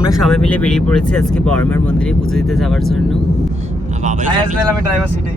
আমরা সবাই মিলে বেরিয়ে পড়েছি আজকে বর্মার মন্দিরে পুজো দিতে যাওয়ার জন্য। বাবাই আই আমি ড্রাইভার সিটে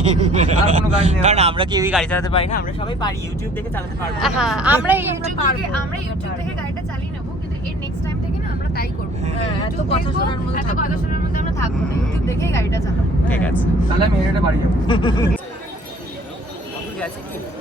আর কোনো গাড়ি নেই। কারণ আমরা কেউই গাড়ি চালাতে পারি না আমরা সবাই পারি ইউটিউব দেখে চালাতে পারব। না। হ্যাঁ আমরা ইউটিউব থেকে আমরা ইউটিউব থেকে গাড়িটা চালিয়ে নেব কিন্তু এর নেক্সট টাইম থেকে না আমরা তাই করব। হ্যাঁ, এত কথা শোনার মধ্যে এত কথা শোনার মধ্যে আমরা থাকব না ইউটিউব দেখেই গাড়িটা চালাবো। ঠিক আছে। তাহলে আমি হেঁটে বাড়ি যাব।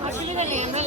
অসুবিধা নেই আমরা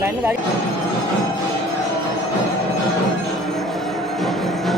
লাইনে দাঁড়িয়ে আছি।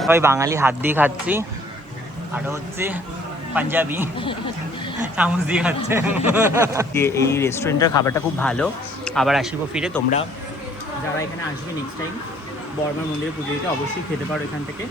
সবাই বাঙালি হাত দিয়ে খাচ্ছি। আর হচ্ছে পাঞ্জাবি, চামচ দিয়ে খাচ্ছে। এই রেস্টুরেন্টের খাবারটা খুব ভালো। আবার আসিবো ফিরে, তোমরা। যারা এখানে আসবে নেক্সট টাইম বর্মার মন্দিরে পুজো দিতে অবশ্যই খেতে পারো এখান থেকে।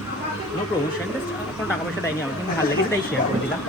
কোনো প্রমোশন কোনো টাকা পয়সা দেয়নি আমার কিন্তু ভালো লেগেছে, তাই শেয়ার করে দিলাম।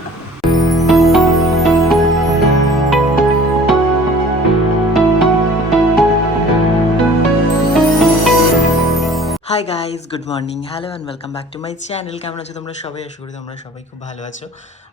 Hi guys good morning hello and welcome back to my channel কেমন আছো তোমরা সবাই? আশা করি তোমরা সবাই খুব ভালো আছো।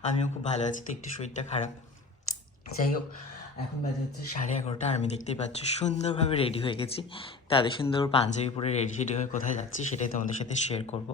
আমিও খুব ভালো আছি, তো একটু শরীরটা খারাপ। যাই হোক, এখন বাজে হচ্ছে সাড়ে এগারোটা, আর আমি দেখতেই পাচ্ছ সুন্দরভাবে রেডি হয়ে গেছি। তাদের সুন্দর পাঞ্জাবি পরে রেডি রেডি হয়ে কোথায় যাচ্ছি সেটাই তোমাদের সাথে শেয়ার করব।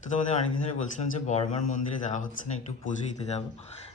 তো তোমাদের অনেকদিন ধরে বলছিলাম যে বর্মার মন্দিরে যাওয়া হচ্ছে না, একটু পুজো দিতে যাব।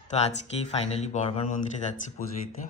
তো আজকেই ফাইনালি বর্মার মন্দিরে যাচ্ছি পুজো দিতে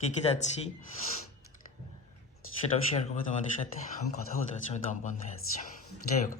কে কে যাচ্ছি? সেটাও শেয়ার করব তোমাদের সাথে। আমি কথা বলতে পারছি আমি দম বন্ধ হয়ে যাচ্ছে। যাই হোক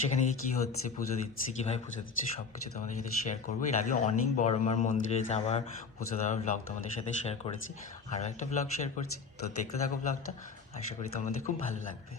সেখানে গিয়ে কী হচ্ছে, পুজো দিচ্ছি, কীভাবে পুজো দিচ্ছি সব কিছু তোমাদের সাথে শেয়ার করব। এর আগে অনেক বড় আমার মন্দিরে যাওয়ার, পুজো দেওয়ার ব্লগ তোমাদের সাথে শেয়ার করেছি। আরও একটা ব্লগ শেয়ার করছি। তো দেখতে থাকো ব্লগটা আশা করি তোমাদের খুব ভালো লাগবে।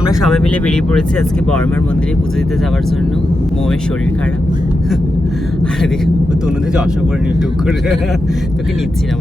আমরা সবাই মিলে বেরিয়ে পড়েছি আজকে বর্মার মন্দিরে পুজো দিতে যাওয়ার জন্য। মৌয়ের শরীর খারাপ। আর দেখ যশা করে নিল টুক করে। তোকে নিচ্ছি না।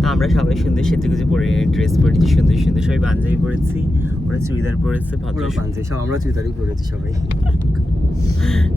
তো আমরা সবাই সুন্দর সেজে গুজে পরে ড্রেস পরেছি সুন্দর সুন্দর সবাই পাঞ্জাবি পরেছি ওরা চুড়িদার পরেছে ভদ্র সুন্দর। সব আমরা চুড়িদারই পরেছি সবাই।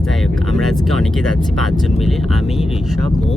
যাই হোক আমরা আজকে অনেকে যাচ্ছি পাঁচজন মিলে আমি ঋষভ মৌ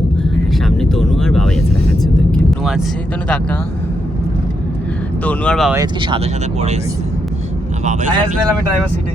সামনে তনু আর বাবাই আছে দেখাচ্ছে ওদেরকে। তনু আছে? তনু টাকা তনু আর বাবাই আজকে সাদা সাদা পরে এসছে আর বাবাই আই আমি ড্রাইভার সিটে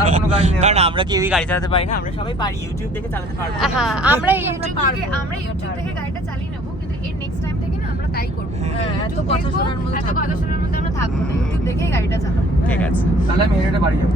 আর কোনো গাড়ি নেই কারণ আমরা কেউই গাড়ি চালাতে পারি না আমরা সবাই পারি ইউটিউব দেখে চালাতে পারব। হ্যাঁ আমরা ইউটিউব থেকে আমরা ইউটিউব থেকে গাড়িটা চালিয়ে নেব কিন্তু এর নেক্সট টাইম থেকে না আমরা তাই করব। হ্যাঁ, এত কথা শোনার মধ্যে এত থাকব কথা শোনার মধ্যে আমরা থাকব না ইউটিউব দেখেই গাড়িটা চালাবো। ঠিক আছে। তাহলে আমি বাড়ি যাব।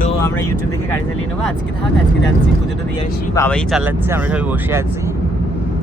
তো আমরা ইউটিউব থেকে গাড়ি চালিয়ে নেব। আজকে থাক আজকে যাচ্ছি পুজোটা দিয়ে আসি বাবাই চালাচ্ছে আমরা সবাই বসে আছি।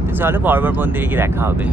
তো চলো বর্বর মন্দিরে গিয়ে দেখা হবে।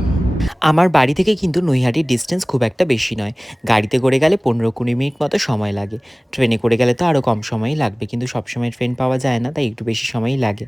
আমার বাড়ি থেকে কিন্তু নৈহাটির ডিস্টেন্স খুব একটা বেশি নয়। গাড়িতে করে গেলে পনেরো কুড়ি মিনিট মতো সময় লাগে। ট্রেনে করে গেলে তো আরও কম সময়ই লাগবে, কিন্তু সবসময় ট্রেন পাওয়া যায় না, তাই একটু বেশি সময়ই লাগে।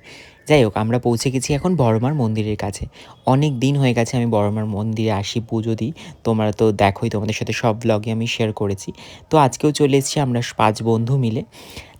যাই হোক, আমরা পৌঁছে গেছি এখন বড়মার মন্দিরের কাছে। অনেক দিন হয়ে গেছে আমি বড়মার মন্দিরে আসি পুজো দিই। তোমরা তো দেখোই, তোমাদের সাথে সব ব্লগে আমি শেয়ার করেছি। তো আজকেও চলে এসেছি আমরা পাঁচ বন্ধু মিলে।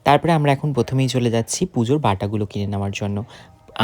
তারপরে আমরা এখন প্রথমেই চলে যাচ্ছি পুজোর বাটাগুলো কিনে নেওয়ার জন্য।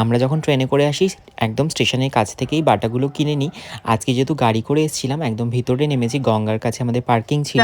আমরা যখন ট্রেনে করে আসি একদম স্টেশনের কাছ থেকেই বাটাগুলো কিনে নিই। আজকে যেহেতু গাড়ি করে এসেছিলাম একদম ভিতরে নেমেছি গঙ্গার কাছে আমাদের পার্কিং ছিল।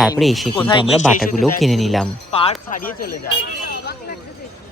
তারপরে এসে কিন্তু আমরা বাটাগুলোও কিনে নিলাম। পার্ক ছাড়িয়ে চলে যায়।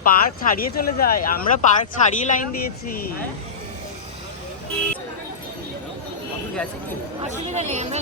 পার্ক ছাড়িয়ে চলে যায়। আমরা পার্ক ছাড়িয়ে লাইন দিয়েছি।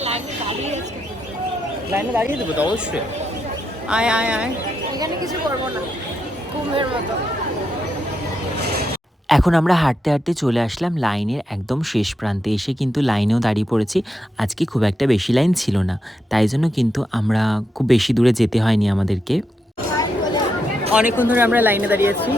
লাইনে দাঁড়িয়ে লাইনে দাঁড়িয়ে দেবো তো অবশ্যই। আয় আয় আয় এখানে কিছু করব না। কুম্ভের মতো। এখন আমরা হাঁটতে হাঁটতে চলে আসলাম লাইনের একদম শেষ প্রান্তে। এসে কিন্তু লাইনেও দাঁড়িয়ে পড়েছি। আজকে খুব একটা বেশি লাইন ছিল না। তাই জন্য কিন্তু আমরা খুব বেশি দূরে যেতে হয়নি আমাদেরকে। অনেকক্ষণ ধরে আমরা লাইনে দাঁড়িয়ে আছি।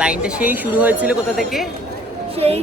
লাইনটা সেই শুরু হয়েছিল কোথা থেকে? সেই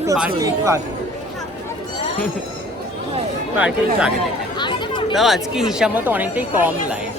পার্কের একটু আগে থেকে। তাও আজকে হিসাব মতো অনেকটাই কম লাইন।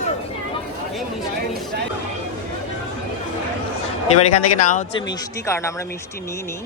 এবার এখান থেকে না হচ্ছে মিষ্টি কারণ আমরা মিষ্টি নিই নি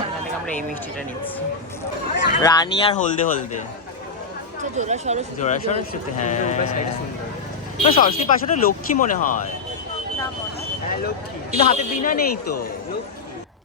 এখান থেকে আমরা এই মিষ্টিটা নিচ্ছি। রানি আর হলদে হলদে। জোড়া সরস্বতী। হ্যাঁ। সরস্বতী পাশাটা লক্ষ্মী মনে হয়। কিন্তু হাতে বিনা নেই তো।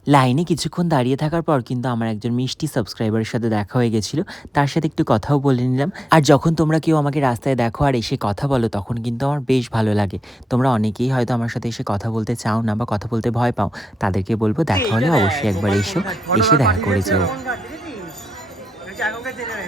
লাইনে কিছুক্ষণ দাঁড়িয়ে থাকার পর কিন্তু আমার একজন মিষ্টি সাবস্ক্রাইবারের সাথে দেখা হয়ে গেছিল। তার সাথে একটু কথাও বলে নিলাম। আর যখন তোমরা কেউ আমাকে রাস্তায় দেখো আর এসে কথা বলো তখন কিন্তু আমার বেশ ভালো লাগে। তোমরা অনেকেই হয়তো আমার সাথে এসে কথা বলতে চাও না বা কথা বলতে ভয় পাও। তাদেরকে বলব দেখা হলে অবশ্যই একবার এসো এসে দেখা করে যেও।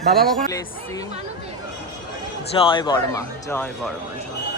বাবা কখন? জয় বর্মা জয় বর্মা জয়।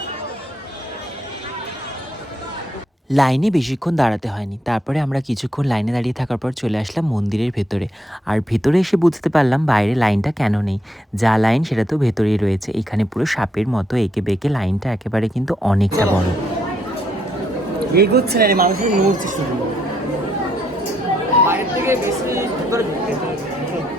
লাইনে বেশিক্ষণ দাঁড়াতে হয়নি। তারপরে আমরা কিছুক্ষণ লাইনে দাঁড়িয়ে থাকার পর চলে আসলাম মন্দিরের ভেতরে। আর ভেতরে এসে বুঝতে পারলাম বাইরে লাইনটা কেন নেই। যা লাইন সেটা তো ভেতরেই রয়েছে। এখানে পুরো সাপের মতো এঁকে বেঁকে লাইনটা একেবারে কিন্তু অনেকটা বড়।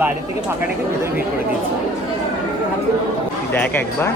বাইরে থেকে ফাঁকা রেখে ভেতরে ভিড় করে দিয়েছে। দেখ একবার।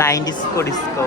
লাইন ডিসকো ডিসকো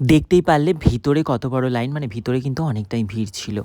দেখতেই পারলে ভিতরে কত বড় লাইন মানে ভিতরে কিন্তু অনেকটাই ভিড় ছিল।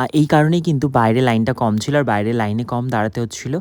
আর এই কারণেই কিন্তু বাইরে লাইনটা কম ছিল আর বাইরে লাইনে কম দাঁড়াতে হচ্ছিল।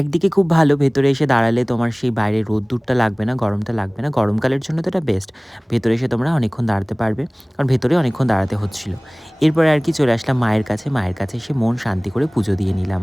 একদিকে খুব ভালো, ভেতরে এসে দাঁড়ালে তোমার সেই বাইরে রোদ্দুরটা লাগবে না, গরমটা লাগবে না। গরমকালের জন্য তো এটা বেস্ট ভেতরে এসে তোমরা অনেকক্ষণ দাঁড়াতে পারবে। কারণ ভেতরে অনেকক্ষণ দাঁড়াতে হচ্ছিল। এরপরে আর কি চলে আসলাম মায়ের কাছে। মায়ের কাছে এসে মন শান্তি করে পুজো দিয়ে নিলাম।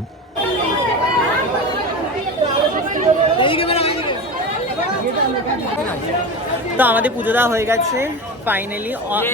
তো আমাদের পুজো দেওয়া হয়ে গেছে ফাইনালি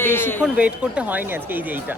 বেশিক্ষণ ওয়েট করতে হয়নি আজকে এই যে এইটা।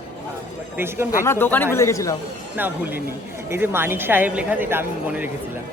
বেশিক্ষণ আমরা দোকানে ভুলে গেছিলাম। না ভুলিনি। এই যে মানিক সাহেব লেখা আছে, এটা আমি মনে রেখেছিলাম।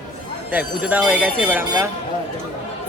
তাই পুজো দেওয়া হয়ে গেছে এবার আমরা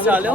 চলো।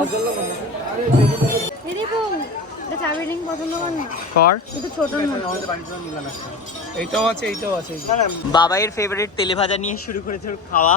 বাবাইয়ের ফেভারিট তেলে ভাজা নিয়ে শুরু করেছে খাওয়া।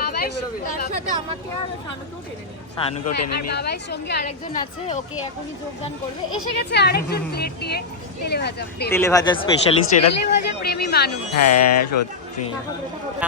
বাবাই তার সাথে আমাকে আর শানুকেও টেনে নিয়ে সানুকেও টেনে নিয়ে। বাবাই সঙ্গে আরেকজন আছে ওকে এখনই যোগদান করবে। এসে গেছে আরেকজন প্লেট দিয়ে তেলে ভাজা তেলে ভাজার স্পেশালিস্ট এটা তেলে ভাজা প্রেমী মানুষ। হ্যাঁ সত্যি।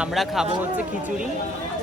আমরা খাব হচ্ছে খিচুড়ি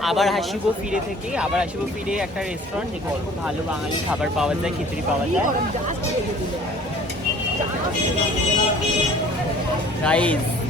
আবার হাসিবো ফিরে থেকে আবার হাসিবো ফিরে একটা রেস্টুরেন্ট যেখানে খুব ভালো বাঙালি খাবার পাওয়া যায় খিচুড়ি পাওয়া যায়।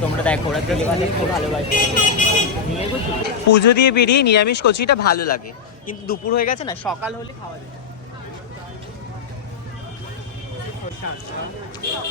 তোমরা দেখো ওরা তেলে ভাজা খুব ভালোবাসে। পুজো দিয়ে বেরিয়ে নিরামিষ কচুরিটা ভালো লাগে। কিন্তু দুপুর হয়ে গেছে না সকাল হলে খাওয়া যায়।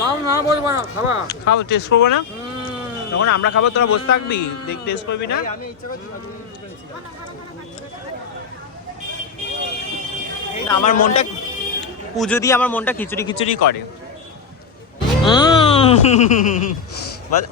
কাম না বলব না খাবা? খাব টেস্ট করব না? যখন আমরা খাব তোরা বসে থাকবি দেখ টেস্ট করবি না? আমার মনটা পুজো দিয়ে আমার মনটা খিচুড়ি খিচুড়ি করে।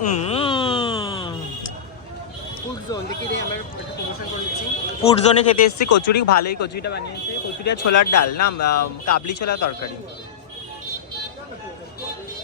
উম। ফুড জোন দেখি রে আমরা একটা প্রমোশন করে নিচ্ছি। ফুড জোনে খেতে এসেছি কচুরি ভালোই কচুরিটা বানিয়েছে। কচুরি আর ছোলার ডাল না কাবলি ছোলা তরকারি।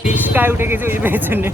রিস্কায় উঠে গেছে ওই পেছনে।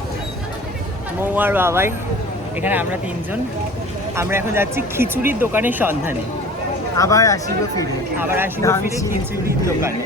মৌ আর বাবাই। এখানে আমরা তিনজন। আমরা এখন যাচ্ছি খিচুড়ির দোকানের সন্ধানে। আবার আসিব ফিরে। আবার আসি ধান ফিরে খিচুড়ির দোকানে।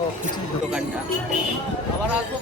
ও খিচুড়ি দোকানটা। আবার আসব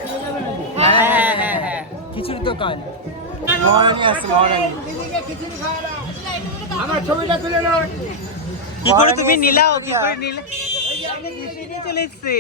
হ্যাঁ হ্যাঁ হ্যাঁ হ্যাঁ। খিচুড়ির দোকান। কি করে তুমি নিলাও? কি করে নিলে? চলে এসছে।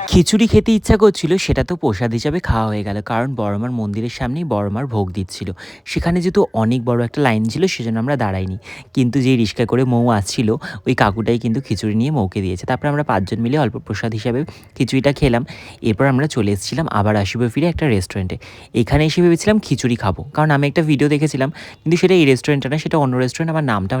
খিচুড়ি খেতে ইচ্ছা করছিল সেটা তো প্রসাদ হিসাবে খাওয়া হয়ে গেল কারণ বড়মার মন্দিরের সামনেই বড়মার ভোগ দিচ্ছিল। সেখানে যেহেতু অনেক বড় একটা লাইন ছিল সেজন্য আমরা দাঁড়াইনি। কিন্তু যেই রিক্সা করে মৌ আসছিল ওই কাকুটাই কিন্তু খিচুড়ি নিয়ে মৌকে দিয়েছে। তারপর আমরা পাঁচজন মিলে অল্প প্রসাদ হিসাবে খিচুড়িটা খেলাম। এরপর আমরা চলে এসেছিলাম আবার আসিব ফিরে একটা রেস্টুরেন্টে এখানে এসে ভেবেছিলাম খিচুড়ি খাব কারণ আমি একটা ভিডিও দেখেছিলাম কিন্তু সেটা এই রেস্টুরেন্টটা না সেটা অন্য রেস্টুরেন্ট আমার নামটাও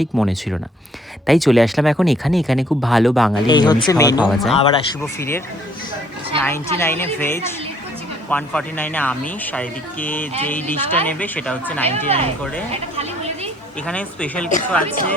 ঠিক মনে ছিল না। তাই চলে আসলাম এখন এখানে এখানে খুব ভালো বাঙালি পাওয়া যায়। আবার আসিব ফিরে। নাইনটি নাইনে ভেজ ওয়ান ফর্টি নাইনে আমিষ আর এদিকে যেই ডিশটা নেবে সেটা হচ্ছে নাইনটি নাইন করে। এখানে স্পেশাল কিছু আছে।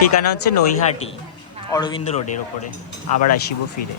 ঠিকানা হচ্ছে নৈহাটি অরবিন্দ রোডের ওপরে। আবার আসিব ফিরে।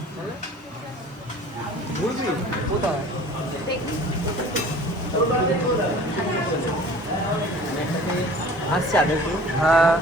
আসছে আগে হ্যাঁ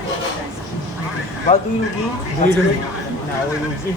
দুই রুগী দুই রুগী। না ওই রুগী।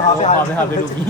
হবে হবে রুগী।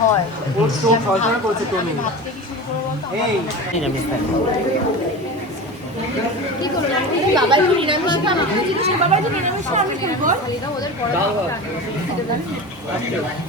হয়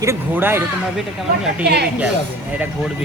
এটা ঘোড়া এরকম ভাবে এটা কেমন এটা ঘুরবে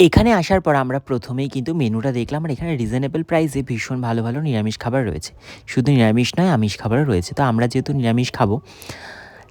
এখানে আসার পর আমরা প্রথমেই কিন্তু মেনুটা দেখলাম আর এখানে রিজনেবল প্রাইসে ভীষণ ভালো ভালো নিরামিষ খাবার রয়েছে। শুধু নিরামিষ নয়, আমিষ খাবারও রয়েছে। তো আমরা যেহেতু নিরামিষ খাব,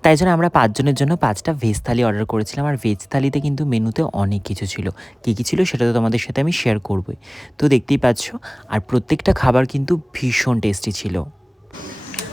তাই জন্য আমরা পাঁচজনের জন্য পাঁচটা ভেজ থালি অর্ডার করেছিলাম। আর ভেজ থালিতে কিন্তু মেনুতে অনেক কিছু ছিল। কী কী ছিল সেটা তো তোমাদের সাথে আমি শেয়ার করবই। তো দেখতেই পাচ্ছ, আর প্রত্যেকটা খাবার কিন্তু ভীষণ টেস্টি ছিল।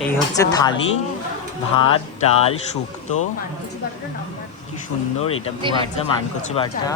এই হচ্ছে থালি, ভাত, ডাল, শুক্তো। কি সুন্দর এটা ভাজা মানকচি বাটা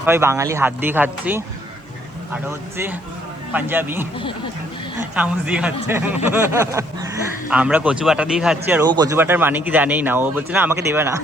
সবাই বাঙালি হাত দিয়ে খাচ্ছি। আরও হচ্ছে পাঞ্জাবি। চামচ দিয়ে খাচ্ছে। আমরা কচু বাটা দিয়ে খাচ্ছি আর ও কচু বাটার মানে কি জানেই না। ও বলছে না আমাকে দেবে না।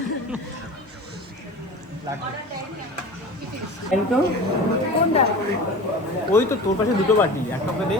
ওই তো তোর পাশে দুটো বাটি একটা করে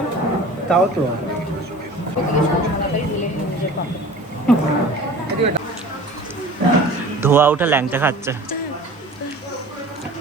তাও তো। ধোয়া ওঠা ল্যাংচা খাচ্ছে।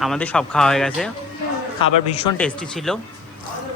আমাদের সব খাওয়া হয়ে গেছে। খাবার ভীষণ টেস্টি ছিল।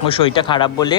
ওর শরীরটা খারাপ বলে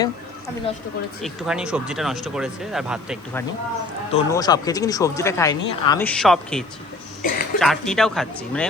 আমি নষ্ট করেছি। একটুখানি সবজিটা নষ্ট করেছে আর ভাতটা একটুখানি। তনুও সব খেয়েছে কিন্তু সবজিটা খাইনি আমি সব খেয়েছি। চাটনিটাও খাচ্ছি। মানে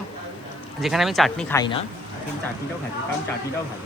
যেখানে আমি চাটনি খাই না কিন্তু চাটনিটাও খাচ্ছি কারণ চাটনিটাও ভালো।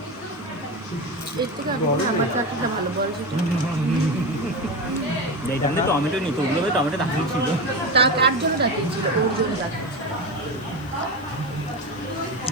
টমেটো নিত ওগুলো টমেটো দাঁড়িয়ে ছিল তা কার জন্য চাটিয়েছিল ওর জন্য চাটিয়েছিল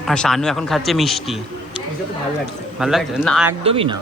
আর শানু এখন খাচ্ছে মিষ্টি। ভালো লাগছে। ভালো লাগছে? না একদমই না।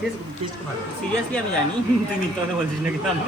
টেস্ট টেস্ট ভালো। সিরিয়াসলি আমি জানি। তুই মিথ্যা কথা বলছিস না কিন্তু আমি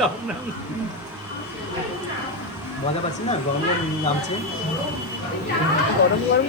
মজা পাচ্ছি না? গরম গরম নামছে। গরম গরম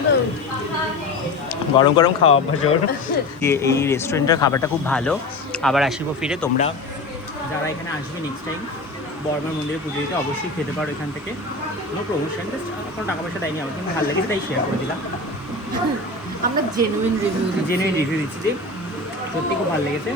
গরম গরম খাওয়া অভ্যাস ওর। এই রেস্টুরেন্টের খাবারটা খুব ভালো। আবার আসিব ফিরে তোমরা। যারা এখানে আসবে নেক্সট টাইম বর্মার মন্দিরে পুজো দিতে অবশ্যই খেতে পারো এখান থেকে। কোনো প্রমোশন কোনো টাকা পয়সা দেয়নি আমার কিন্তু ভালো লেগেছে তাই শেয়ার করে দিলাম। আমরা জেনুইন রিভিউ জেনে রিভিউ দিচ্ছি যে সত্যি খুব ভালো লেগেছে।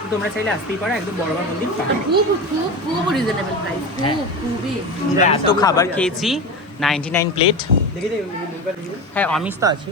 তো তোমরা চাইলে আসতেই পারো একদম বর্মার মন্দির পাশে। খুব খুব খুব রিজনেবল প্রাইস হ্যাঁ। খুব খুবই। এত খাবার খেয়েছি নাইনটি নাইন প্লেট হ্যাঁ আমিষ তো আছি।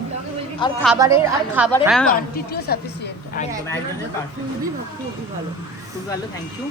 আর খাবারের আর খাবারের হ্যাঁ। কোয়ান্টিটিও সাফিসিয়েন্ট একদম একদম খুবই খুবই ভালো খুব ভালো থ্যাংক ইউ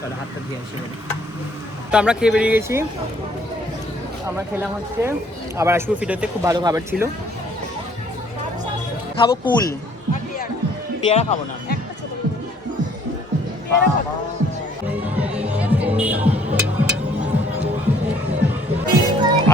চলো হাতটা ধুয়ে আসি তো আমরা খেয়ে বেরিয়ে গেছি। আমরা খেলাম হচ্ছে আবার আসব ফিরোতে খুব ভালো খাবার ছিল। খাব কুল। পেয়ারা। খাব না।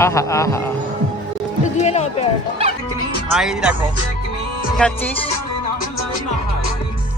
আহা আহা। ধুয়ে নাও পেয়ারাটা। আই দেখো। খাচ্ছিস?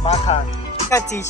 মাখা। খাচ্ছিস?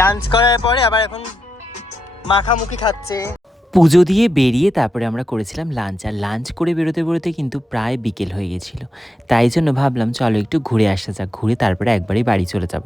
লাঞ্চ করার পরে আবার এখন মাখামুখি খাচ্ছে। পুজো দিয়ে বেরিয়ে তারপরে আমরা করেছিলাম লাঞ্চ, আর লাঞ্চ করে বেরোতে বেরোতে কিন্তু প্রায় বিকেল হয়ে গেছিল। তাই জন্য ভাবলাম, চলো একটু ঘুরে আসা যাক, ঘুরে তারপরে একবারই বাড়ি চলে যাব।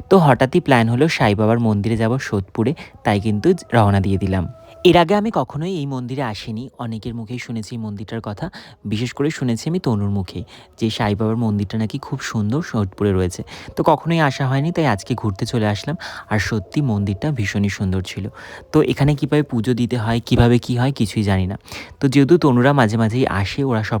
তো হঠাৎই প্ল্যান হলো, সাই বাবার মন্দিরে যাব, সোদপুরে, তাই কিন্তু রওনা দিয়ে দিলাম। এর আগে আমি কখনোই এই মন্দিরে আসিনি। অনেকের মুখেই শুনেছি এই মন্দিরটার কথা। বিশেষ করে শুনেছি আমি তনুর মুখেই, যে সাই বাবার মন্দিরটা নাকি খুব সুন্দর সোদপুরে রয়েছে। তো কখনোই আসা হয়নি, তাই আজকে ঘুরতে চলে আসলাম। আর সত্যি মন্দিরটা ভীষণই সুন্দর ছিল। তো এখানে কীভাবে পুজো দিতে হয়, কীভাবে কি হয় কিছুই জানি না। তো যেহেতু তনুরা মাঝে মাঝেই আসে, ওরা সব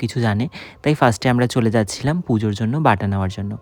কিছু জানে, তাই ফার্স্টে আমরা চলে যাচ্ছিলাম পুজোর জন্য বাটা নেওয়ার জন্য।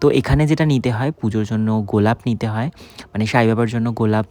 তো এখানে যেটা নিতে হয়, পুজোর জন্য গোলাপ নিতে হয়। মানে সাই বাবার জন্য গোলাপ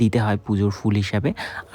দিতে হয় পুজোর ফুল হিসাবে।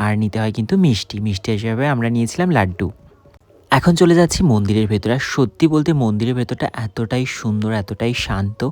আর নিতে হয় কিন্তু মিষ্টি। মিষ্টি হিসেবে আমরা নিয়েছিলাম লাড্ডু। এখন চলে যাচ্ছি মন্দিরের ভেতরে। আর সত্যি বলতে মন্দিরের ভেতরটা এতটাই সুন্দর, এতটাই শান্ত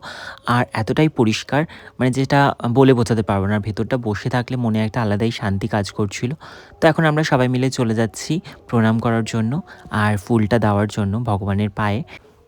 আর এতটাই পরিষ্কার মানে যেটা বলে বোঝাতে পারব না। ভেতরটা বসে থাকলে মনে একটা আলাদাই শান্তি কাজ করছিল। তো এখন আমরা সবাই মিলে চলে যাচ্ছি প্রণাম করার জন্য আর ফুলটা দেওয়ার জন্য ভগবানের পায়ে।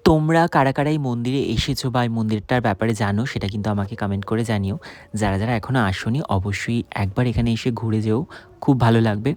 তোমরা কারা কারা এই মন্দিরে এসেছ বা এই মন্দিরটার ব্যাপারে জানো সেটা কিন্তু আমাকে কমেন্ট করে জানিও। যারা যারা এখনও আসোনি, অবশ্যই একবার এখানে এসে ঘুরে যেও। খুব ভালো লাগবে।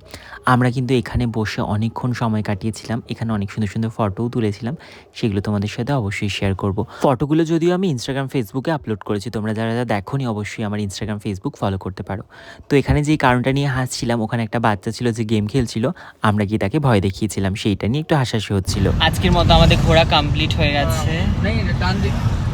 আমরা কিন্তু এখানে বসে অনেকক্ষণ সময় কাটিয়েছিলাম। এখানে অনেক সুন্দর সুন্দর ফটোও তুলেছিলাম। সেগুলো তোমাদের সাথে অবশ্যই শেয়ার করব। ফটোগুলো যদিও আমি ইনস্টাগ্রাম ফেসবুকে আপলোড করেছি তোমরা যারা যারা দেখোনি অবশ্যই আমার ইনস্টাগ্রাম ফেসবুক ফলো করতে পারো। তো এখানে যেই কারণটা নিয়ে হাসছিলাম ওখানে একটা বাচ্চা ছিল যে গেম খেলছিল আমরা গিয়ে তাকে ভয় দেখিয়েছিলাম। সেইটা নিয়ে একটু হাসাহাসি হচ্ছিল। আজকের মতো আমাদের ঘোরা কমপ্লিট হয়ে গেছে।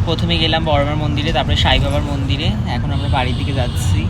প্রথমে গেলাম বড়মার মন্দিরে তারপরে সাই বাবার মন্দিরে। এখন আমরা বাড়ির দিকে যাচ্ছি।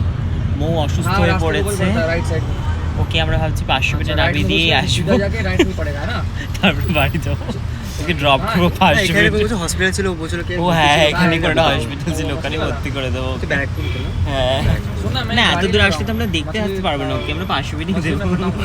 মৌ অসুস্থ হয়ে পড়েছে। ওকে আমরা ভাবছি পাঁচশো মিটার নামিয়ে দিয়ে আসব। তারপরে বাড়ি যাব। ওকে ড্রপ করব পাঁচশো মিটার হসপিটাল ছিল বলছিল ও হ্যাঁ এখানে করে একটা হসপিটাল ছিল ওখানে ভর্তি করে দেবো। হ্যাঁ। না এত দূর আসলে তো আমরা দেখতে আসতে পারব না ওকে আমরা পাঁচশো মিটার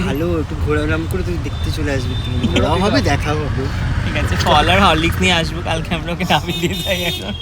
ভালো একটু ঘোরাঘুরাম করে তুই দেখতে চলে আসবি ঘোরাও হবে দেখা হবে ঠিক আছে ফল আর হরলিক্স নিয়ে আসব কালকে আমরা ওকে নামিয়ে দিয়ে যাই এখন।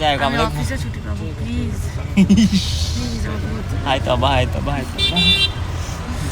যাই হোক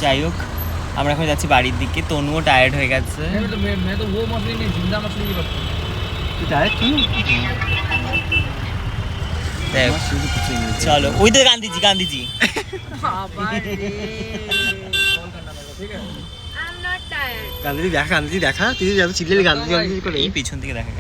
যাই হোক আমরা এখন যাচ্ছি বাড়ির দিকে। তনুও টায়ার্ড হয়ে গেছে। চলো ওই তো গান্ধীজি গান্ধীজি। গান্ধীজি দেখা গান্ধীজি দেখা। তুই যাবে চিল্লে গান্ধীজি গান্ধীজি করে। এই পিছন থেকে দেখা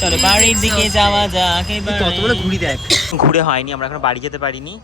চলো বাড়ির দিকে যাওয়া যাক এবার। কত বড় দেখ। ঘুরে হয়নি আমরা এখন বাড়ি যেতে পারিনি।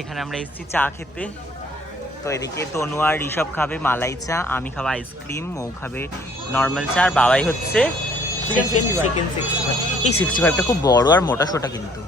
এখানে আমরা এসেছি চা খেতে। তো এদিকে তনু আর ঋষভ খাবে মালাই চা আমি খাব আইসক্রিম মৌ খাবে নর্মাল চা আর বাবাই হচ্ছে চিকেন চিকেন সিক্সটি ফাইভ এই সিক্সটি ফাইভটা খুব বড় আর মোটা সোটা কিন্তু।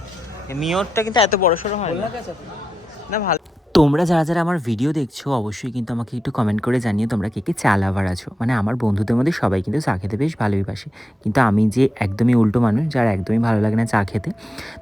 মিওরটা কিন্তু এত বড় সড়ো হয় না। না ভালো। তোমরা যারা যারা আমার ভিডিও দেখছ, অবশ্যই কিন্তু আমাকে একটু কমেন্ট করে জানিয়ে তোমরা কে কে চা লাভার আছো। মানে আমার বন্ধুদের মধ্যে সবাই কিন্তু চা খেতে বেশ ভালোই বাসে। কিন্তু আমি যে একদমই উল্টো মানুষ, যার একদমই ভালো লাগে না চা খেতে,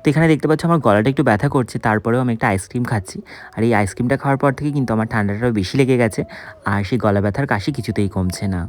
তো এখানে দেখতে পাচ্ছ আমার গলাটা একটু ব্যথা করছে, তারপরেও আমি একটা আইসক্রিম খাচ্ছি। আর এই আইসক্রিমটা খাওয়ার পর থেকে কিন্তু আমার ঠান্ডাটাও বেশি লেগে গেছে, আর সেই গলা ব্যথার কাশি কিছুতেই কমছে না।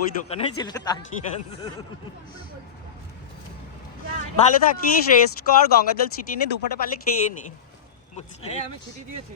ওই দোকানে ছেলেটা তাকিয়ে ভালো থাকিস রেস্ট কর গঙ্গাজল ছিটিয়ে নে দুফাটা পারলে খেয়ে নে। বুঝলি? আমি ছিটি দিয়েছি।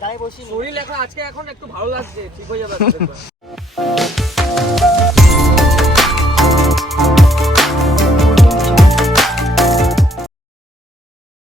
তাই বসি শরীর এখন আজকে এখন একটু ভালো লাগছে ঠিক হয়ে যাবে।